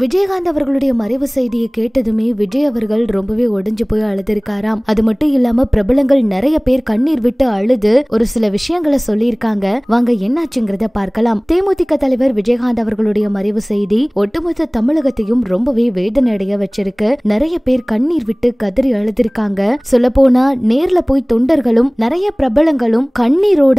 விஜயகாந்த் அவர்களுடைய மறைவு செய்தியை கேட்டதுமே விஜய் அவர்கள் ரொம்பவே உடைஞ்சு போய் அழுதிருக்காராம். அது மட்டும் இல்லாம பிரபலங்கள் நிறைய பேர் கண்ணீர் விட்டு அழுது ஒரு சில விஷயங்களை சொல்லியிருக்காங்க. வாங்க என்னாச்சுங்கிறத பார்க்கலாம். தேமுதிக தலைவர் விஜயகாந்த் அவர்களுடைய மறைவு செய்தி ஒட்டுமொத்த தமிழகத்தையும் ரொம்பவே வேதனையடைய வச்சிருக்கு. நிறைய பேர் கண்ணீர் விட்டு கதறி அழுதிருக்காங்க. சொல்ல போனா நேர்ல போய் தொண்டர்களும் நிறைய பிரபலங்களும் கண்ணீரோட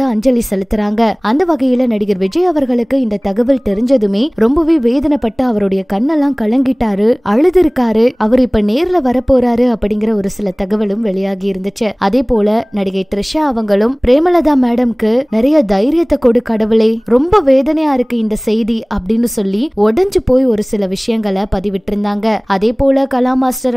அஞ்சலி செலுத்துறாங்க. அந்த வகையில நடிகர் விஜய் அவர்களுக்கு இந்த தகவல் தெரிஞ்சதுமே ரொம்பவே வேதனைப்பட்டு அவருடைய கண் கண்ணெல்லாம் கலங்கிட்டாரு அழுதுருக்காரு. அவர் இப்ப நேர்ல வரப்போறாரு அப்படிங்கிற ஒரு சில தகவலும் வெளியாகி இருந்துச்சு. அதே போல நடிகை த்ரிஷா அவங்களும் பிரேமலதா மேடம்க்கு நிறைய தைரியத்தை கொடு கடவுளே ரொம்ப வேதனையா இருக்கு இந்த செய்தி அப்படின்னு சொல்லி உடஞ்சு போய் ஒரு சில விஷயங்களை பதிவிட்டிருந்தாங்க. அதே போல கலா மாஸ்டர்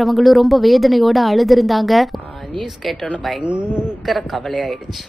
அவங்களும் ரொம்ப வேதனையோட அழுதிருந்தாங்க. நியூஸ் கேட்டோன்னு பயங்கர கவலையாயிடுச்சு.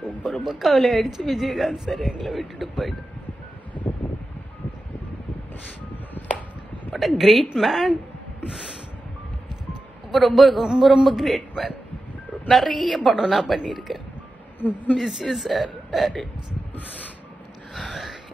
ரொம்ப ரொம்ப கவலையாயிடுச்சு விஜயகாந்த் சார் எங்களை விட்டுட்டு போயிட்டு. வாட் அ கிரேட் மேன் ரொம்ப ரொம்ப ரொம்ப ரொம்ப கிரேட் மேன் நிறைய படம் நான் பண்ணியிருக்கேன். மிஸ் யூ சார்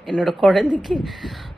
என்னோட குழந்தைக்கு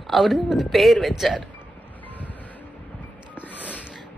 அவர் தான் வந்து பேர் வச்சார்.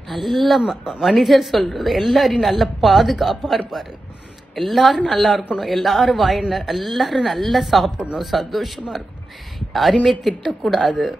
நல்ல ம- மனிதர் சொல்றது எல்லாரையும் நல்ல பாதுகாப்பா இருப்பாரு. எல்லாரும் நல்லா இருக்கணும். எல்லாரும் வாய் எல்லாரும் நல்லா சாப்பிடணும். சந்தோஷமா இருக்கணும். யாருமே திட்டக்கூடாது.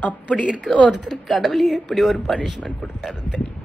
அப்படி இருக்கிற ஒருத்தர் கடவுளே எப்படி ஒரு பனிஷ்மெண்ட் கொடுத்தாருன்னு தெரியும்.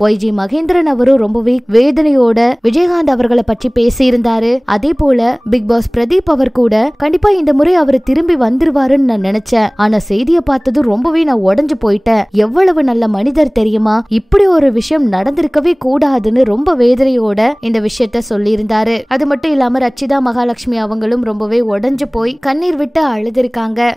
ஒய்ஜி மகேந்திரன் அவரும் ரொம்பவே வேதனையோட விஜயகாந்த் அவர்களை பற்றி பேசியிருந்தாரு. அதே போல பிக் பாஸ் பிரதீப் அவர் கூட கண்டிப்பா இந்த முறை அவர் திரும்பி வந்துருவாருன்னு நான் நினைச்சேன். ஆனா செய்தியை பார்த்தது ரொம்பவே நான் உடஞ்சு போயிட்டேன். எவ்வளவு நல்ல மனிதர் தெரியுமா? இப்படி ஒரு விஷயம் நடந்திருக்கவே கூடாதுன்னு ரொம்ப வேதனையோட இந்த விஷயத்த சொல்லியிருந்தாரு. அது மட்டும் இல்லாம ரச்சிதா மகாலட்சுமி அவங்களும் ரொம்பவே உடஞ்சு போய் கண்ணீர் விட்டு அழுதுருக்காங்க.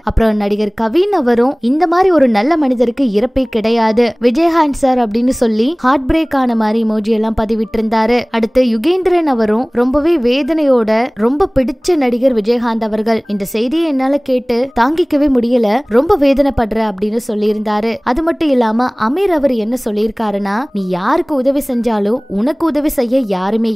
அப்புறம் நடிகர் கவின் அவரும் இந்த மாதிரி ஒரு நல்ல மனிதருக்கு இறப்பே கிடையாது. விஜயகாந்த் சார் அப்படின்னு சொல்லி ஹார்ட் பிரேக் ஆன மாதிரி இமோஜி எல்லாம் பதிவிட்டிருந்தாரு. அடுத்து யுகேந்திரன் அவரும் ரொம்பவே வேதனையோட ரொம்ப பிடிச்ச நடிகர் விஜயகாந்த் அவர்கள். இந்த செய்தியை என்னால கேட்டு தாங்கிக்கவே முடியல. ரொம்ப வேதனைப்படுற அப்படின்னு சொல்லியிருந்தாரு. அது மட்டும் இல்லாம அமீர் அவர் என்ன சொல்லியிருக்காருன்னா நீ யாருக்கு உதவி செஞ்சாலும் உனக்கு உதவி செய்ய யாருமே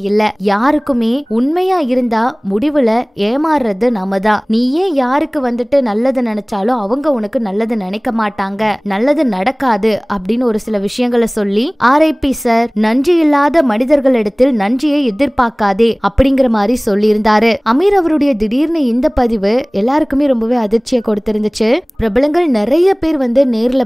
இல்ல. யாருக்குமே உண்மையா இருந்தா முடிவுல ஏமாறுறது நாம தான் நீ ஏன் யாருக்கு வந்துட்டு நல்லது நினைச்சாலும் அவங்க உனக்கு நல்லது நினைக்க மாட்டாங்க. நல்லது நடக்காது. அப்படின்னு ஒரு சில விஷயங்களை சொல்லி ஆர்ஐபி சார். நன்றி இல்லாத மனிதர்களிடத்தில் நன்றியை எதிர்பார்க்காதே அப்படிங்கிற மாதிரி சொல்லியிருந்தாரு. அமீர் அவருடைய திடீர்னு இந்த பதிவு எல்லாருக்குமே ரொம்பவே அதிர்ச்சியை கொடுத்திருந்துச்சு. பிரபலங்கள் நிறைய பேர் வந்து நேர்ல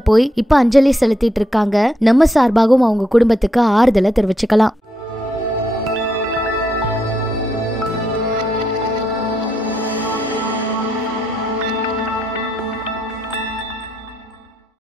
போய் இப்ப அஞ்சலி செலுத்திட்டு இருக்காங்க. நம்ம சார்பாகவும் அவங்க குடும்பத்துக்கு ஆறுதலை தெரிவிச்சுக்கலாம்.